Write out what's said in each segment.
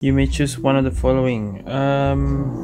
You may choose one of the following. Um,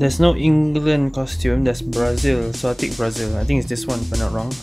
there's no England costume, there's Brazil, so I'll take Brazil. I think it's this one if I'm not wrong.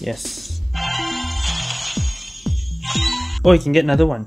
Yes. Oh, you can get another one.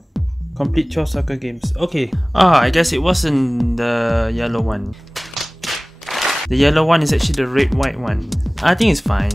Complete 12 soccer games. Okay. Ah, I guess it wasn't the yellow one. The yellow one is actually the red white one. I think it's fine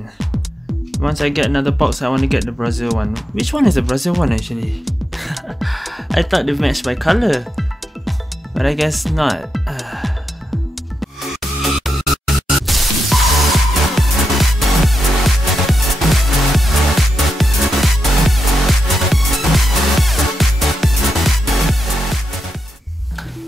once I get another box I want to get the Brazil one. Which one is the Brazil one actually? I thought they matched by colour. But I guess not.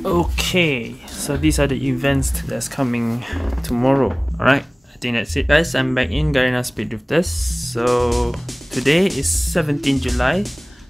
okay so these are the events that's coming tomorrow all right that's it guys i'm back in garena speed Drifters. so today is 17 july.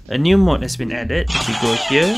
A new mode has been added. If you go here.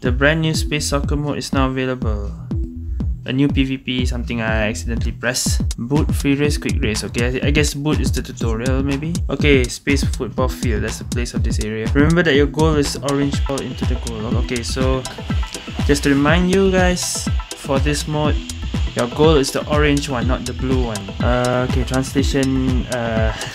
The brand new space soccer mode is now available. A new pvp something i accidentally pressed boot free race quick race. Okay i guess boot is the tutorial maybe? Okay space football field. That's the place of this area. Remember that your goal is orange ball into the goal. Okay so just to remind you guys for this mode, your goal is the orange one, not the blue one. Uh, okay, translation. Uh,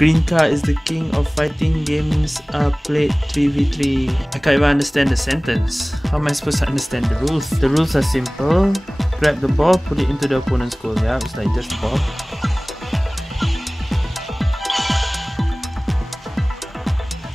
Green car is the king of fighting games are played 3v3. I can't even understand the sentence. How am I supposed to understand the rules? The rules are simple. Grab the ball, put it into the opponent's goal. Yeah, it's like just ball.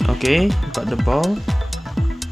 Okay, got the ball.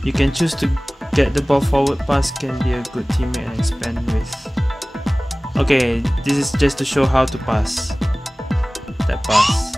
You can choose to get the ball forward pass can be a good teammate and expand with. Okay, this is just to show how to pass. That pass.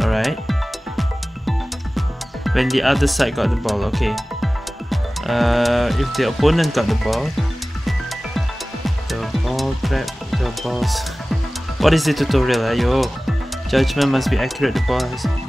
Alright. When the other side got the ball, okay. Uh, if the opponent got the ball, the ball trap, the balls. What is the tutorial? Ayo. Judgment must be accurate. The ball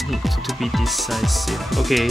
needs to be decisive. Okay.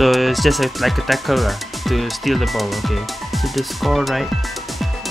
So it's just a, like a tackle uh, to steal the ball. Okay. So the score right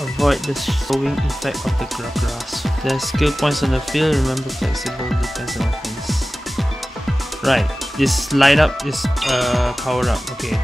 avoid the slowing effect of the grass. There's skill points on the field, remember flexible defense and offense. Right, this light up is uh, power up, okay.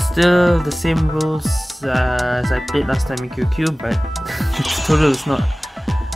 Still the same rules uh, as I played last time in QQ, but the tutorial is not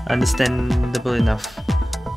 understandable enough.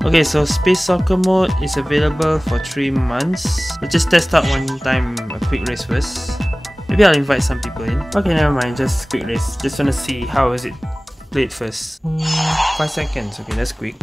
Okay, so Space Soccer mode is available for 3 months. Let's just test out one time a quick race first. Maybe I'll invite some people in. Okay, never mind, just quick race. Just wanna see how is it played first. 5 seconds, okay, that's quick.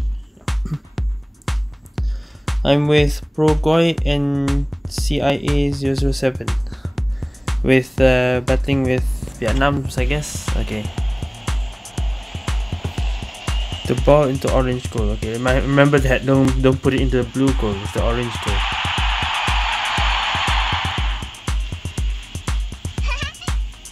I'm with Progoy and CIA 007 with uh, battling with Vietnam, I guess. Okay the ball into orange goal. Okay, remember that. Don't don't put it into the blue goal. It's the orange goal.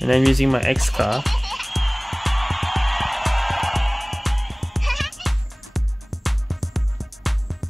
And I'm using my X car.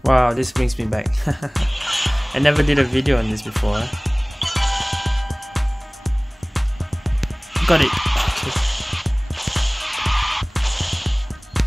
Wow, this brings me back. I never did a video on this before. Got it.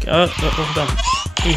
Oh, oh, hold on. Hey,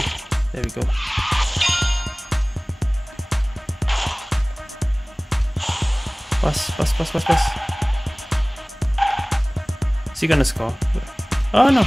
there we go. Pass, pass, pass, pass, pass. Is he gonna score? Oh no!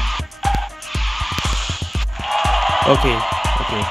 Okay, okay.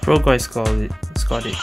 Pro guy scored it. Scored it.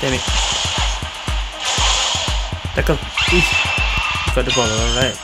Damn it. Tackle. Oof. Got the ball, alright.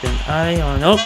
Keep an eye on. Oh!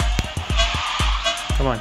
Come on.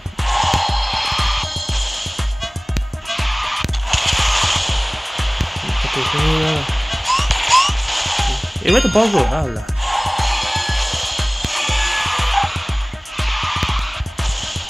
Okay, here. Hey, where the ball go? Ah, Allah.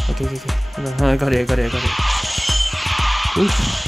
Okay, okay, okay. I got it, I got it, I got it. Oof.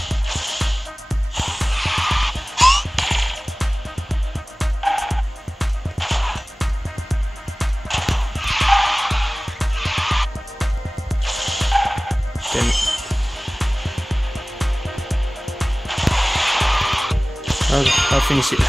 Finish it.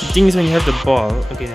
The thing is when you have the ball, okay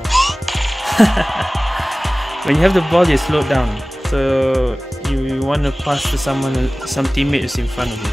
when you have the ball you slow down. So you, you want to pass to someone, some teammate is in front of you.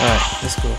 Alright, let's go.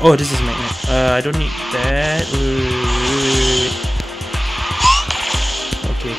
Oh, this is magnet. Uh, I don't need that. Okay.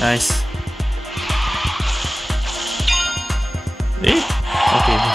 Nice. Eh? Okay.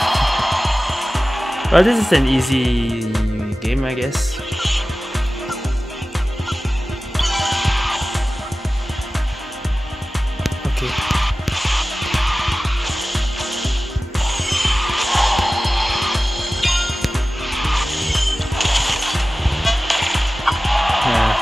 Well, this is an easy game, I guess. Okay. Nah,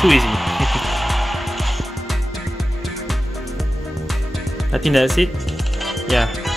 too easy. I think that's it. Yeah.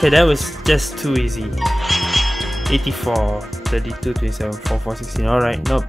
Okay, that was just too easy. 84, 32, 27, 4, 4, 16. Alright, nope.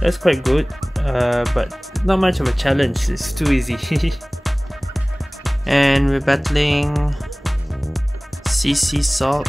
That's quite good, uh, but not much of a challenge. It's too easy. and we're battling CC Salt,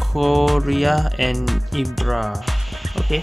Korea, and Ibra. Okay.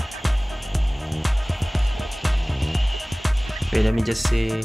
Wait, let me just say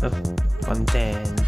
oh, content.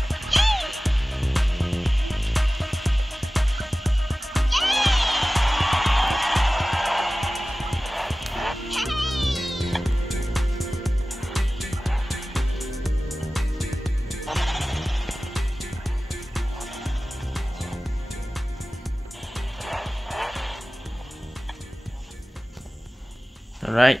Alright.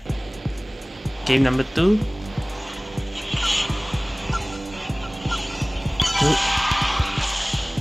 Game number two.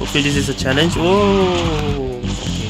Hopefully this is a challenge. Oh, okay.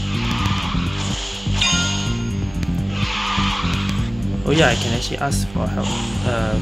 Oh yeah, I can actually ask for help. Uh,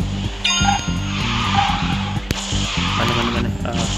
mana mana mana. Uh,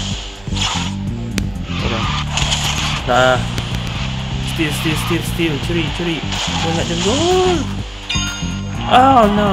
hold on. Ah, steal, steal, steal, steal. Curi, curi. Don't let them go. Oh no.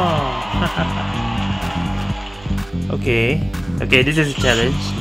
okay. Okay, this is a challenge.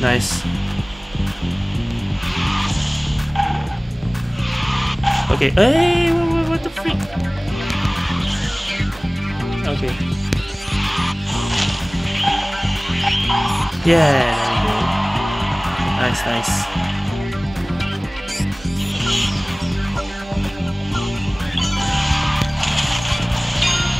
Nice. Okay. Hey, what, what, the freak? Okay. Yeah, there. Nice, nice.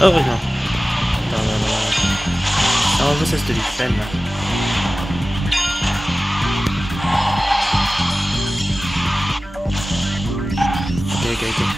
Oh, no. No, no, no, no. All of us has to defend now. Okay, okay, okay.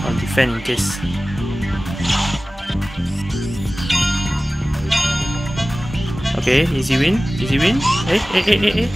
I'll defend in case. Okay, easy win, easy win. Hey, hey, hey, hey, hey.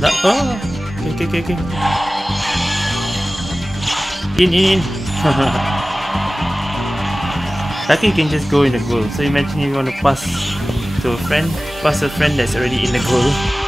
That, oh, okay, okay, okay, okay. In, in, in. Lucky you can just go in the goal. So imagine if you want to pass to a friend, pass a friend that's already in the goal.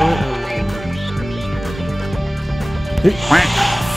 Oh.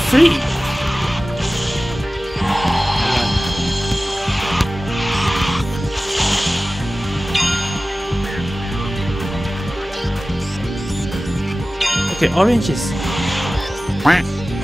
Free! Okay, orange is...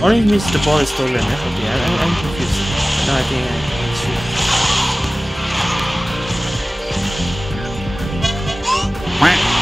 Orange means the ball is stolen, eh? Okay, I, I, I'm confused. No, I think I, I'm sure.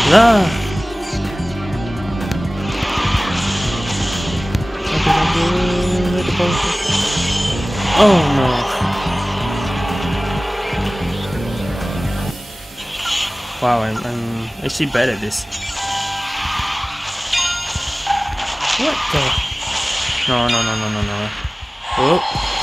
Lah! Okay, okay, where the ball? Oh no! Wow, I'm, I'm actually bad at this. What the? No, no, no, no, no, no. Oh.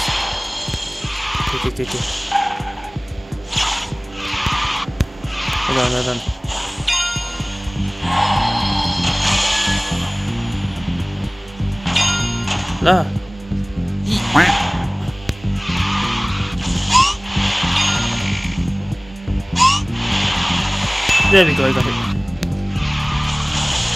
Okay, okay, okay, okay. Hold on, hold on. Lah. There we go, I got it.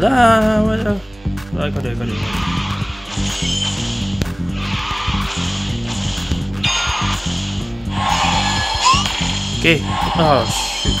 La, what the? Oh, I got it, I got it. Okay. Oh shoot.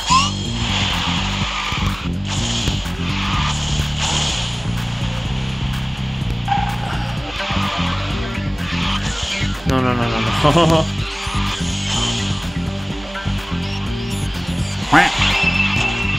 No, no, no, no, no.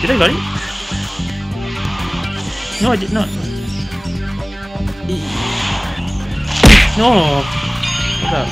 Did I got it? No, I did not. No. Up.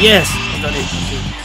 Yes, I got it. Okay.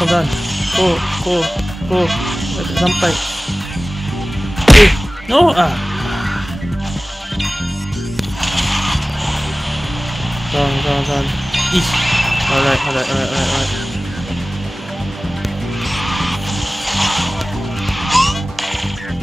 On. Go, go, go. Sampai. Eh, no. Ah. Run, run, run. Eesh. Alright, alright, alright, alright, alright.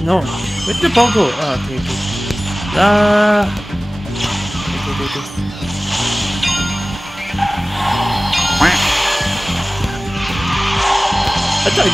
No. Where'd the ball go? Ah, okay, okay. Ah. Okay, okay, okay. It.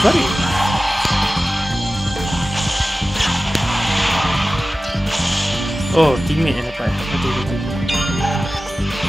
Oh, teammate yang dapat. Okay, okay.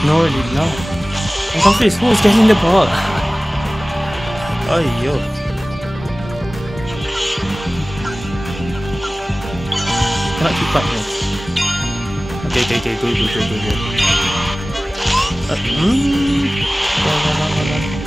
No, did not. I'm confused. Who is getting the ball? Aiyo. Cannot keep up, man. Okay, okay, okay. Go, go, go, go, go. Uh, mm. Run, run.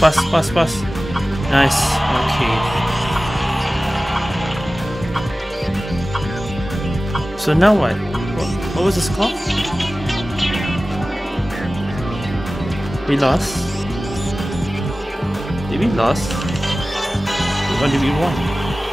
Pass, pass, pass. Nice. Okay. So now what? What, what was the score? We lost. Did we lost? Or did we won?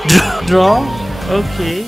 draw? Okay.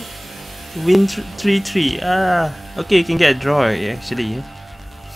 Win 3-3. Ah. Okay, you can get a draw actually.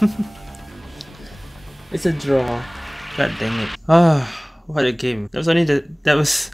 it's a draw. God dang it. Ah, what a game. That was only the that was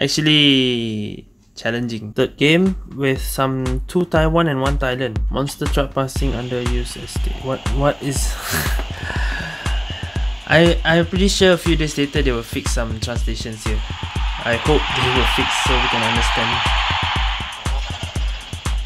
actually challenging. Third game with some two Taiwan and one Thailand. Monster truck passing underused estate. What what is I I'm pretty sure a few days later they will fix some translations here. I hope they will fix so we can understand.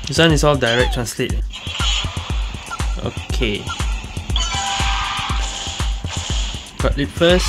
This one is all direct translate. Okay. Got it first.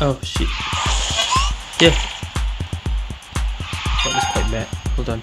Oh shit. Yeah. That was quite bad. Hold on.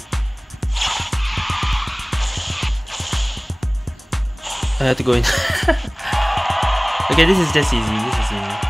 I have to go in. okay, this is just easy. This is easy.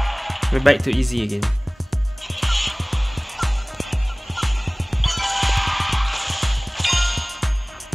We're back to easy again.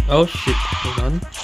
Oh shit, hold on.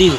Steal.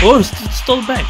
Oh, st stole back.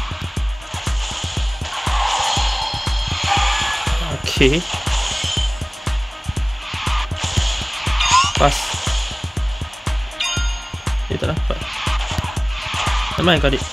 Okay. Pass. Dia tak dapat. Never mind, got it.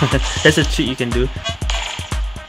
That's a trick you can do.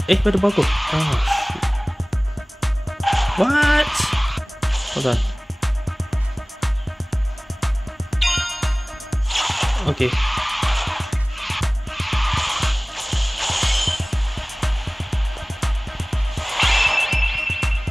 Eh, where the go? Oh, shit. What? Hold on. Okay.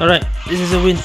Alright, this is a win.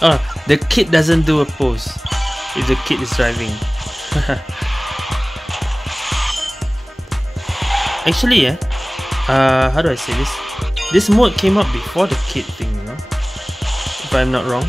Oh, the kid doesn't do a pose if the kid is driving. Actually, yeah. Uh, how do I say this? This mode came up before the kid thing, you know. If I'm not wrong.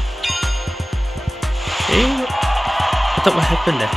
Eh, I thought what happened there.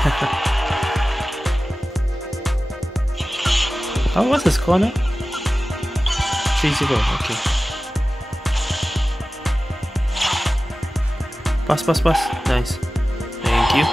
oh, what's the score now? 3-0, okay. Pass, pass, pass. Nice. You.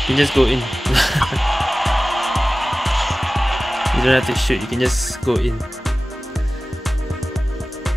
You can just go in. you don't have to shoot, you can just go in.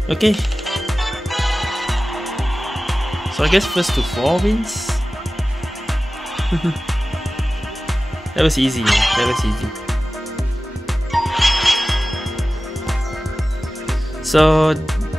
Okay. So I guess first to four wins. that was easy. That was easy. So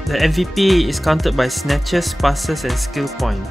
the MVP is counted by snatches, passes, and skill point,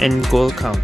and goal count.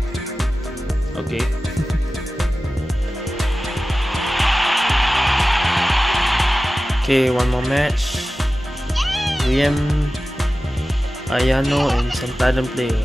Okay. okay, one more match. William Ayano and Santalan player.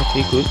Okay, good.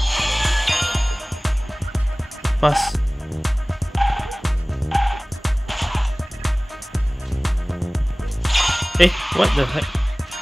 Pass. Eh, what the heck?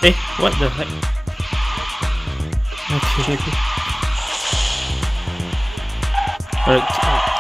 Eh, what the heck? Okay, okay. Alright,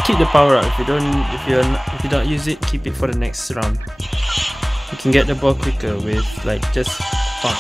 keep the power up. If you don't, if you if you don't use it, keep it for the next round. You can get the ball quicker with like just pump.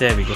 There we go.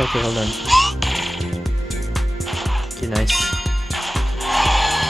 okay, hold on. Nice.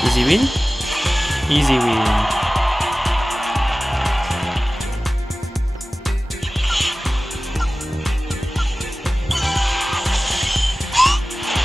Easy win. Easy win.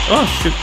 Oh shoot!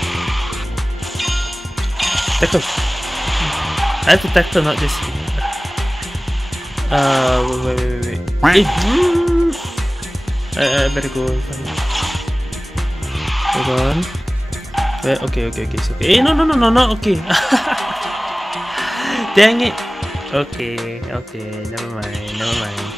Tackle! I have to tackle, not just... Uh, wait, wait, wait, wait. I, I better go. Hold on. Wait, okay, okay, okay, it's okay. Hey, no, no, no, no, not okay. Dang it! Okay, okay, never mind, never mind.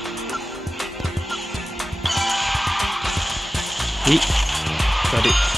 Eat. Got it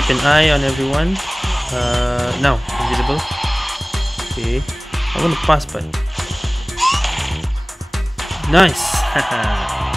keep an eye on everyone. Uh, now, invisible. Okay. I want to pass, but... Nice!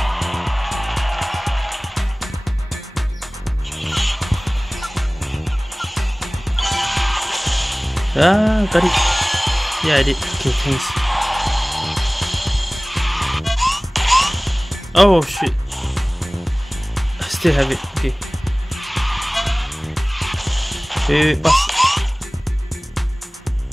ah, got it. Yeah, I did. Okay, thanks. Oh, shit. I still have it. Okay. Wait, wait, pass.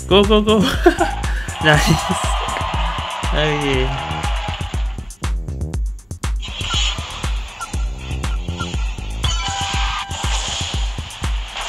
Go, go, go. nice. Okay.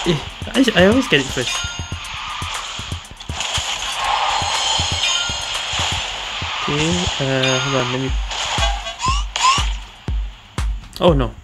Eh, I, I always get it first. Okay, uh, hold on, let me... Oh no.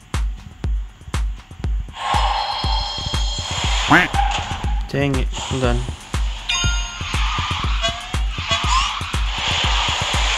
Dang it, hold on.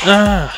Ah!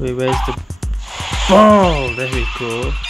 Wait, where's the ball? There we go.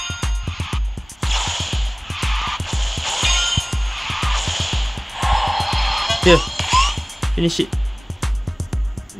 Finish it.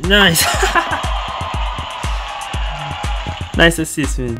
Nice! Nice assist, man.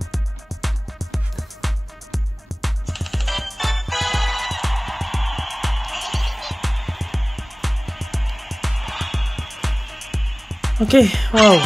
Okay, wow.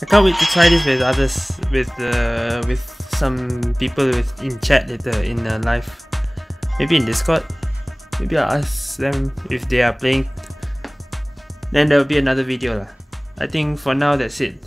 I can't wait to try this with others, with uh, with some people with in chat later in uh, live, maybe in Discord. Maybe I'll ask them if they are playing. Then there will be another video lah. I think for now that's it.